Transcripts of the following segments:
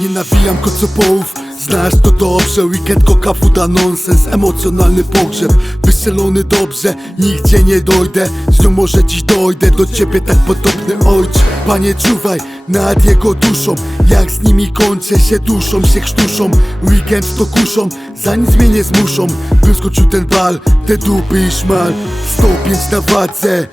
Nie nawijam kocopołów. Znasz to dobrze, weekend koka, fuda, nonsens. Emocjonalny pogrzeb, wystrzelony dobrze. Nigdzie nie dojdę, z nią może dziś dojdę. Do ciebie tak podobny ojcze Panie czuwaj nad jego duszą. Jak z nimi kończę się duszą, się krztuszą Weekend to kuszą, za nic mnie nie zmuszą. Bym skoczył ten bal, te dupy i szmal. 105 na wadze,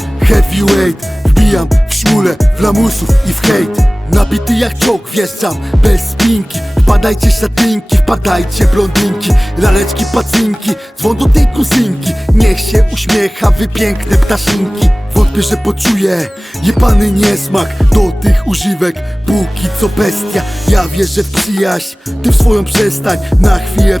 heavyweight. Wbijam w szmule, w lamusów i w hejt Nabity jak czołg wjeżdżam, bez spinki. Wpadajcie szatynki, wpadajcie blondynki. Laleczki, pacynki, dzwon do tej kuzynki. Niech się uśmiecha, wypiękne ptaszynki Wątpię, że poczuję jebany niesmak Do tych używek, póki co bestia Ja wierzę w przyjaźń, ty w swoją przestań Na chwilę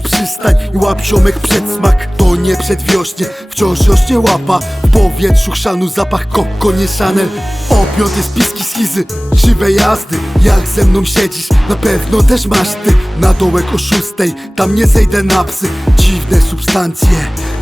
przystań i łap ziomek przedsmak To nie przedwiośnie, wciąż rośnie łapa. W powietrzu chrzanu zapach kokko, nie Chanel Opiąte spiski schizy, żywe jazdy. Jak ze mną siedzisz, na pewno też masz ty. Na dołek o szóstej, tam nie zejdę na psy. Dziwne substancje,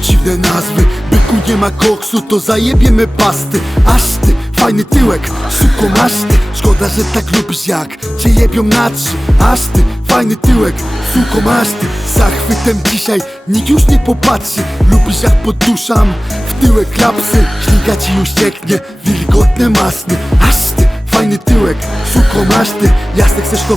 dziwne nazwy. Byku nie ma koksu, to zajebiemy pasty. Aż ty, fajny tyłek, suko masz ty. Szkoda, że tak lubisz jak cię jebią na trzy. Aż ty, fajny tyłek, suko masz ty. Zachwytem dzisiaj nikt już nie popatrzy. Lubisz jak poduszam w tyłek klapsy. Śliga ci już cieknie, wilgotne masny. Aż ty, fajny tyłek, suko masz ty. Jasne chcesz to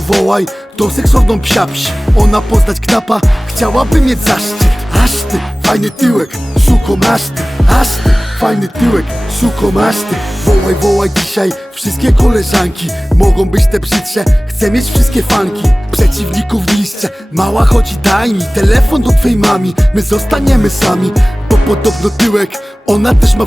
wołaj, tą seksowną psiapś. Ona poznać knapa, chciałaby mieć zaszczyt Aż ty, fajny tyłek, suko masz ty Aż ty, fajny tyłek, suko masz ty Wołaj, wołaj dzisiaj wszystkie koleżanki. Mogą być te brzydsze, chcę mieć wszystkie fanki. Przeciwników niszczę, mała chodzi daj mi Telefon do twej mami, my zostaniemy sami Bo podobno tyłek, ona też ma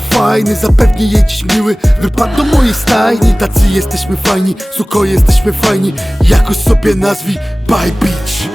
fajny Zapewnie jej dziś miły. Wypad do mojej stajni Tacy jesteśmy fajni, suko jesteśmy fajni. Jakoś sobie nazwij Bye Beach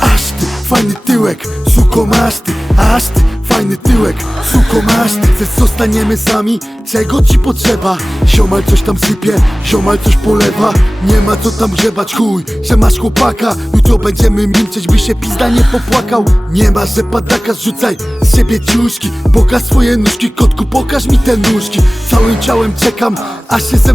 Aż ty, fajny tyłek, suko masz ty Aż ty, fajny tyłek, suko masz ty Chcesz zostaniemy sami, czego ci potrzeba? Ziomal coś tam sypie, ziomal coś polewa. Nie ma co tam grzebać, chuj, że masz chłopaka. Jutro będziemy milczeć, by się pizda nie popłakał. Nie ma, że padaka, zrzucaj z siebie ciuszki. Pokaż swoje nóżki, kotku, pokaż mi te nóżki. Całym ciałem czekam, aż się ze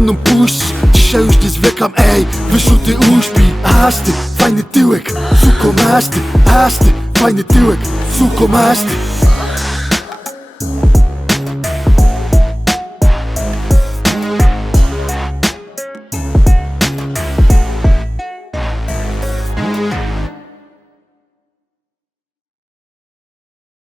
mną puścisz Dzisiaj już nie zwlekam, ej, wyszuty uśpi. Aż ty, fajny tyłek, suko masz ty Aż ty, fajny tyłek, suko masz ty